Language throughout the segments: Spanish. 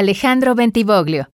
Alejandro Bentivoglio.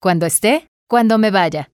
Cuando esté, cuando me vaya.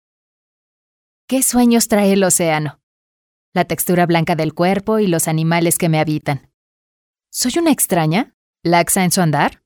¿Qué sueños trae el océano? La textura blanca del cuerpo y los animales que me habitan. ¿Soy una extraña? ¿Laxa en su andar?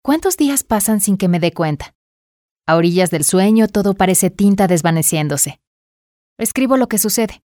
¿Cuántos días pasan sin que me dé cuenta? A orillas del sueño todo parece tinta desvaneciéndose. Escribo lo que sucede,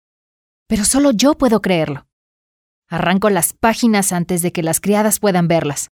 pero solo yo puedo creerlo. Arranco las páginas antes de que las criadas puedan verlas.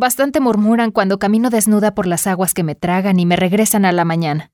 Bastante murmuran cuando camino desnuda por las aguas que me tragan y me regresan a la mañana.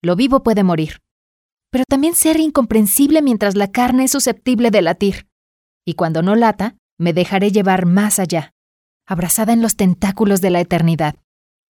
Lo vivo puede morir, pero también ser incomprensible mientras la carne es susceptible de latir. Y cuando no lata, me dejaré llevar más allá, abrazada en los tentáculos de la eternidad,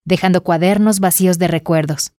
dejando cuadernos vacíos de recuerdos,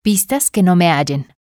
pistas que no me hallen.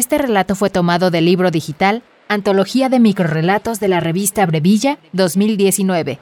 Este relato fue tomado del libro digital Antología de microrelatos de la revista Brevilla 2019.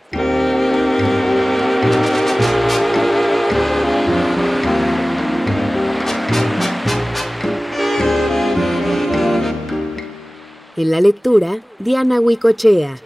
En la lectura, Diana Huicochea.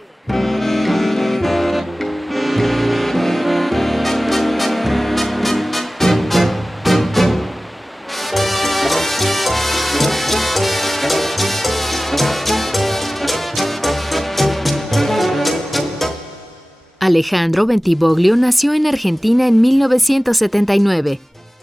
Alejandro Bentivoglio nació en Argentina en 1979.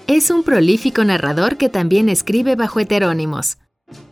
Es un prolífico narrador que también escribe bajo heterónimos.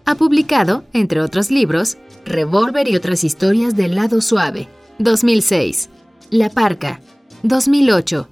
Ha publicado, entre otros libros, Revólver y otras historias del lado suave, 2006, La Parca, 2008,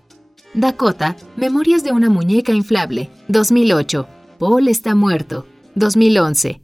Dakota, Memorias de una muñeca inflable, 2008, Paul está muerto, 2011,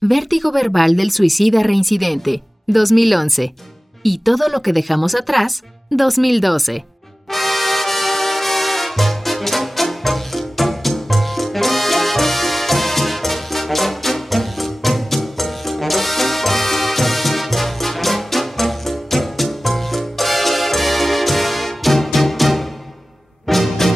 Vértigo verbal del suicida reincidente, 2011, y todo lo que dejamos atrás, 2012.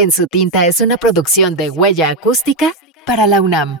En su tinta es una producción de huella acústica para la UNAM.